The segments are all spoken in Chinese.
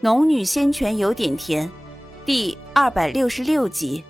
农女仙泉有点甜，第二百六十六集。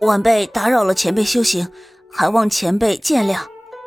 晚辈打扰了前辈修行，还望前辈见谅。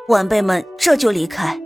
晚辈们这就离开。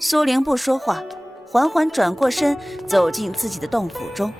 苏玲不说话，缓缓转过身，走进自己的洞府中。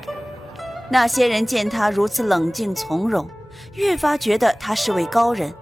那些人见他如此冷静从容，越发觉得他是位高人，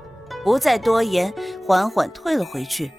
不再多言，缓缓退了回去。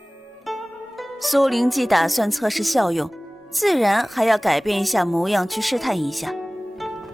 苏玲既打算测试效用。自然还要改变一下模样去试探一下。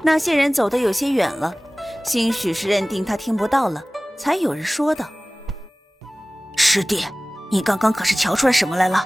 那些人走得有些远了，兴许是认定他听不到了，才有人说道：“师弟，你刚刚可是瞧出来什么来了？”“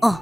嗯，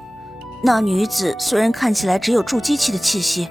那女子虽然看起来只有筑基期的气息，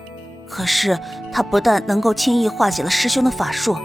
可是她不但能够轻易化解了师兄的法术，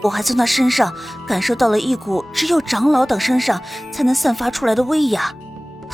我还从她身上感受到了一股只有长老等身上才能散发出来的威压。”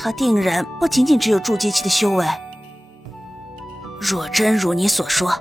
他定然不仅仅只有筑基期的修为。若真如你所说，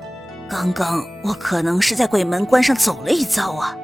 刚刚我可能是在鬼门关上走了一遭啊！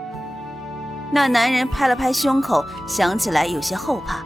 那男人拍了拍胸口，想起来有些后怕。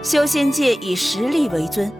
修仙界以实力为尊，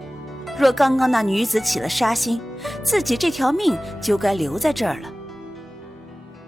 若刚刚那女子起了杀心，自己这条命就该留在这儿了。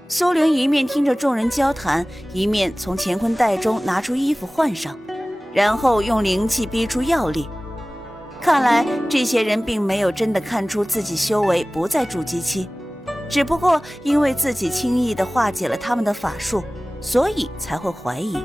苏玲一面听着众人交谈，一面从乾坤袋中拿出衣服换上。然后用灵气逼出药力，看来这些人并没有真的看出自己修为不在筑基期，只不过因为自己轻易的化解了他们的法术，所以才会怀疑。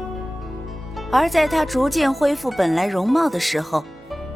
而在他逐渐恢复本来容貌的时候，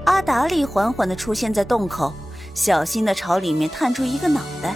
阿达利缓缓的出现在洞口，小心的朝里面探出一个脑袋。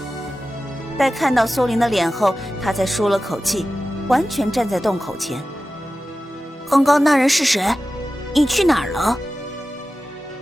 待看到苏林的脸后，他才舒了口气，完全站在洞口前。刚刚那人是谁？你去哪儿了？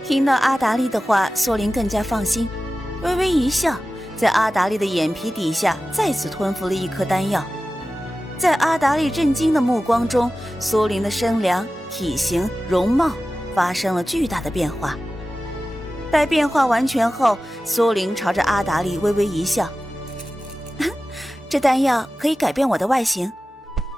听到阿达利的话，苏林更加放心，微微一笑，在阿达利的眼皮底下再次吞服了一颗丹药。在阿达利震惊的目光中，苏林的身量、体型、容貌发生了巨大的变化。待变化完全后，苏林朝着阿达利微微一笑：“这丹药可以改变我的外形，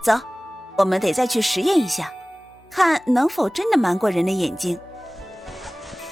走，我们得再去实验一下。”看能否真的瞒过人的眼睛。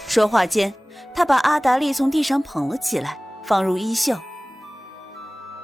说话间，他把阿达利从地上捧了起来，放入衣袖。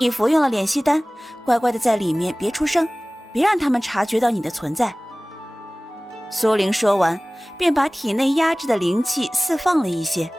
你服用了敛息丹，乖乖的在里面别出声，别让他们察觉到你的存在。苏玲说完，便把体内压制的灵气释放了一些，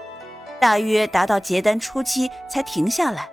大约达到结丹初期才停下来。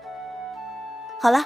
好了，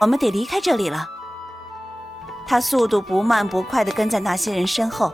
我们得离开这里了。他速度不慢不快地跟在那些人身后，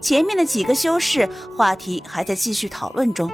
前面的几个修士话题还在继续讨论中。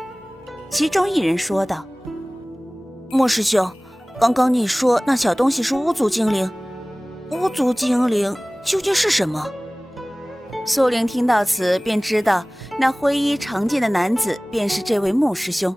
其中一人说道：“莫师兄，刚刚你说那小东西是巫族精灵，巫族精灵究竟是什么？”苏玲听到此便知道，那灰衣长剑的男子便是这位穆师兄，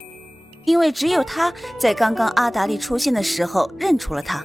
因为只有他在刚刚阿达利出现的时候认出了他。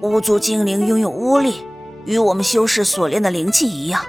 巫族精灵拥有巫力，与我们修士所练的灵气一样，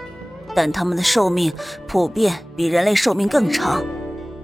但他们的寿命普遍比人类寿命更长。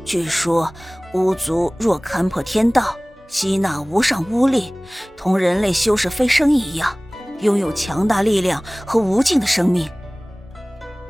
据说，巫族若勘破天道，吸纳无上巫力，同人类修士飞升一样，拥有强大力量和无尽的生命。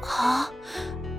啊，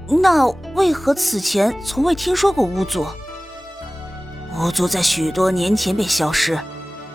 那为何此前从未听说过巫族？巫族在许多年前便消失。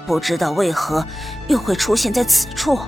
不知道为何又会出现在此处，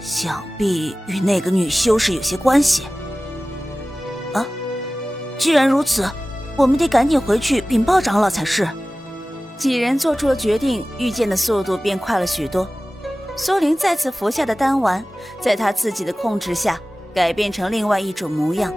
想必与那个女修士有些关系。啊，既然如此，我们得赶紧回去禀报长老才是。几人做出了决定，遇见的速度便快了许多。苏玲再次服下的丹丸，在他自己的控制下改变成另外一种模样，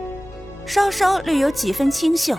稍稍略有几分清秀。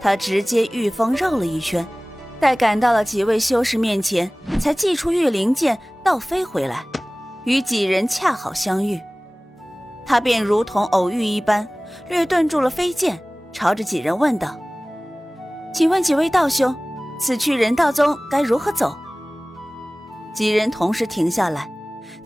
他直接御风绕了一圈。待赶到了几位修士面前，才祭出御灵剑倒飞回来，与几人恰好相遇。他便如同偶遇一般，略顿住了飞剑，朝着几人问道：“请问几位道兄，此去人道宗该如何走？”几人同时停下来。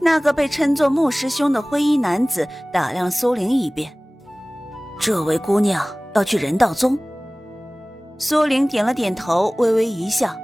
那个被称作穆师兄的灰衣男子打量苏玲一遍：“这位姑娘要去人道宗？”苏玲点了点头，微微一笑：“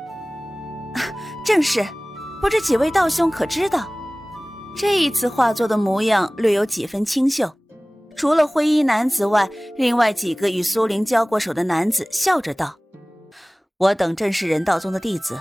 正是，不知几位道兄可知道？”这一次化作的模样略有几分清秀。除了灰衣男子外，另外几个与苏玲交过手的男子笑着道：“我等正是人道宗的弟子，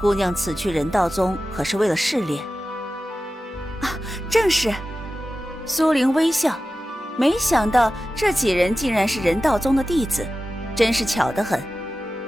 姑娘此去人道宗可是为了试炼？啊，正是。苏玲微笑，没想到这几人竟然是人道宗的弟子，真是巧得很。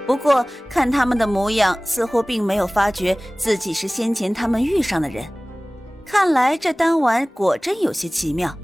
不过看他们的模样，似乎并没有发觉自己是先前他们遇上的人。看来这丹丸果真有些奇妙，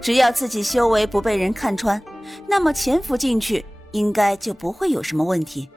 只要自己修为不被人看穿，那么潜伏进去应该就不会有什么问题。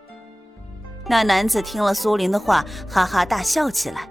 那男子听了苏玲的话，哈哈大笑起来，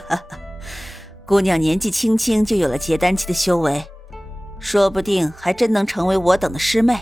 姑娘年纪轻轻就有了结丹期的修为，说不定还真能成为我等的师妹。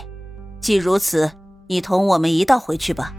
既如此，你同我们一道回去吧。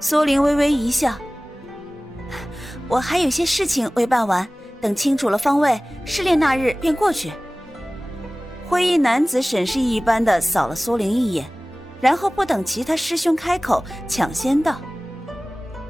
苏玲微微一笑，我还有些事情未办完，等清楚了方位，试炼那日便过去。灰衣男子审视一般的扫了苏玲一眼，然后不等其他师兄开口，抢先道：“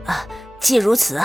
啊，既如此，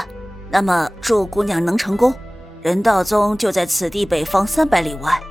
那么祝姑娘能成功。”人道宗就在此地北方三百里外。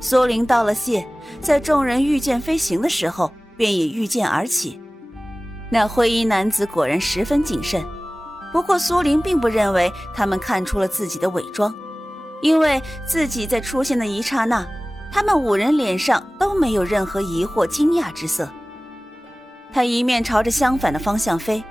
苏玲道了谢，在众人御剑飞行的时候，便也御剑而起。那灰衣男子果然十分谨慎，不过苏玲并不认为他们看出了自己的伪装，因为自己在出现的一刹那，他们五人脸上都没有任何疑惑、惊讶之色。他一面朝着相反的方向飞，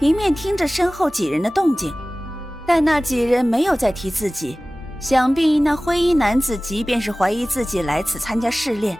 一面听着身后几人的动静。但那几人没有再提自己，想必那灰衣男子即便是怀疑自己来此参加试炼，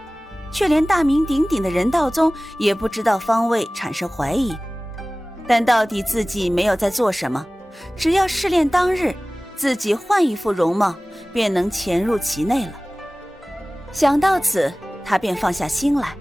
却连大名鼎鼎的人道宗也不知道方位，产生怀疑。但到底自己没有在做什么，只要试炼当日，自己换一副容貌，便能潜入其内了。想到此，他便放下心来，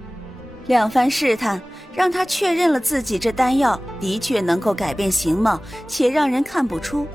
两番试探让他确认了自己这丹药的确能够改变形貌，且让人看不出。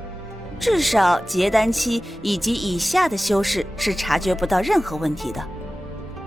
至少结丹期以及以下的修士是察觉不到任何问题的。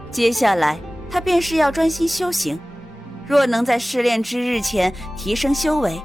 接下来他便是要专心修行。若能在试炼之日前提升修为，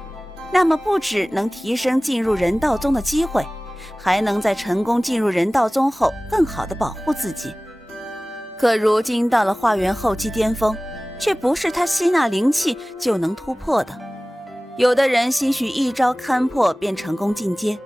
那么不只能提升进入人道宗的机会，还能在成功进入人道宗后更好的保护自己。可如今到了化元后期巅峰，却不是他吸纳灵气就能突破的。有的人兴许一招勘破便成功进阶。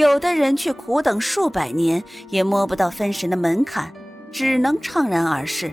有的人却苦等数百年，也摸不到分神的门槛，只能怅然而逝。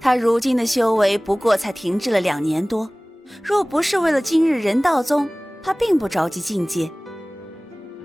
他如今的修为不过才停滞了两年多，若不是为了今日人道宗，他并不着急进阶。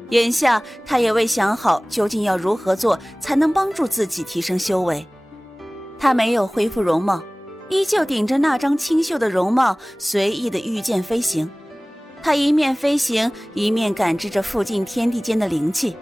眼下他也未想好究竟要如何做才能帮助自己提升修为。他没有恢复容貌，依旧顶着那张清秀的容貌，随意的御剑飞行。他一面飞行，一面感知着附近天地间的灵气。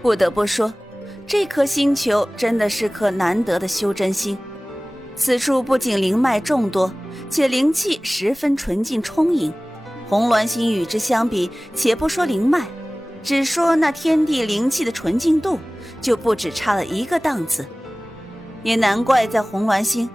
不得不说，这颗星球真的是颗难得的修真星。此处不仅灵脉众多，且灵气十分纯净充盈。红鸾星与之相比，且不说灵脉，只说那天地灵气的纯净度，就不止差了一个档次。也难怪在红鸾星，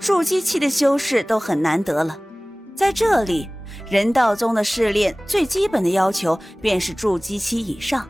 筑基期的修士都很难得了，在这里。人道宗的试炼最基本的要求便是筑基期以上。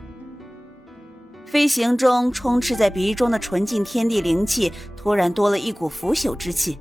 飞行中充斥在鼻中的纯净天地灵气突然多了一股腐朽之气，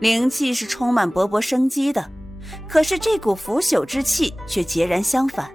灵气是充满勃勃生机的，可是这股腐朽之气却截然相反，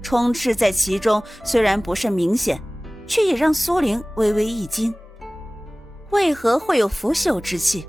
充斥在其中虽然不甚明显，却也让苏玲微微一惊。为何会有腐朽之气？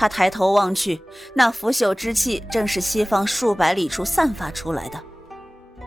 他抬头望去，那腐朽之气正是西方数百里处散发出来的。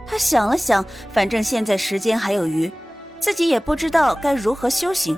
他想了想，反正现在时间还有余，自己也不知道该如何修行，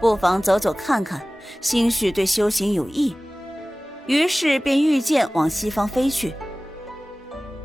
不妨走走看看，兴许对修行有益。于是便御剑往西方飞去。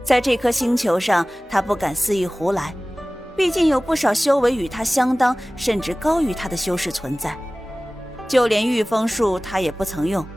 在这颗星球上，他不敢肆意胡来，毕竟有不少修为与他相当，甚至高于他的修士存在。就连御风术，他也不曾用。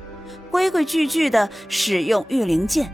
规规矩矩地使用御灵剑，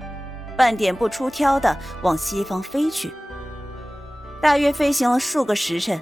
半点不出挑地往西方飞去。大约飞行了数个时辰，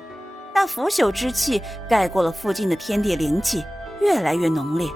那腐朽之气盖过了附近的天地灵气，越来越浓烈。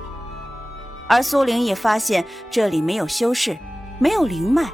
而苏玲也发现这里没有修士，没有灵脉，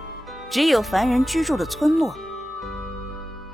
只有凡人居住的村落。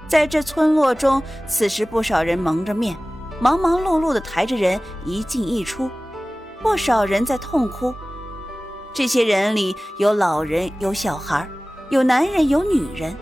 在这村落中，此时不少人蒙着面，忙忙碌碌地抬着人一进一出，不少人在痛哭。这些人里有老人，有小孩，有男人，有女人。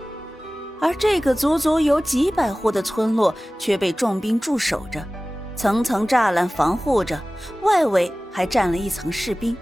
而这个足足有几百户的村落却被重兵驻守着，层层栅栏防护着，外围还站了一层士兵。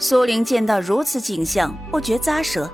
苏玲见到如此景象，不觉咂舌。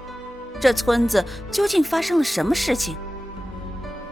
这村子究竟发生了什么事情？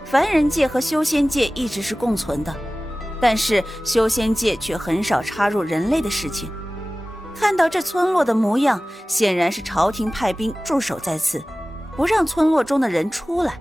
凡人界和修仙界一直是共存的，但是修仙界却很少插入人类的事情。看到这村落的模样，显然是朝廷派兵驻守在此。不让村落中的人出来。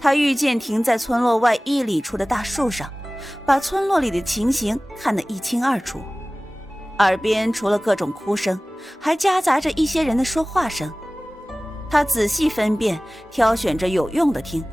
他御剑停在村落外一里处的大树上，把村落里的情形看得一清二楚。耳边除了各种哭声，还夹杂着一些人的说话声。他仔细分辨，挑选着有用的听。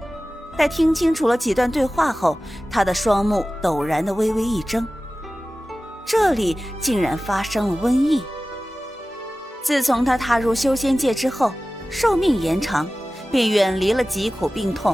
待听清楚了几段对话后，他的双目陡然的微微一睁。这里竟然发生了瘟疫。自从他踏入修仙界之后。寿命延长，便远离了疾苦病痛。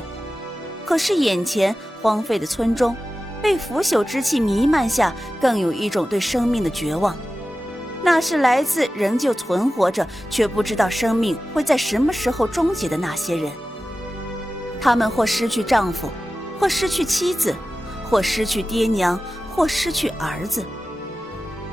可是眼前荒废的村中，被腐朽之气弥漫下，更有一种对生命的绝望。那是来自仍旧存活着，却不知道生命会在什么时候终结的那些人。他们或失去丈夫，或失去妻子，或失去爹娘，或失去儿子。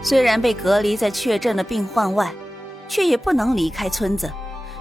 虽然被隔离在确诊的病患外，却也不能离开村子。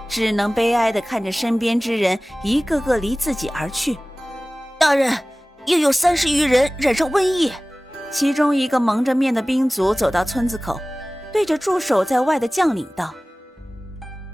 只能悲哀地看着身边之人一个个离自己而去。大人，又有三十余人染上瘟疫。其中一个蒙着面的兵卒走到村子口，对着驻守在外的将领道：“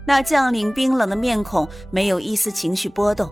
那将领冰冷的面孔没有一丝情绪波动，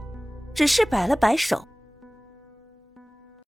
只是摆了摆手。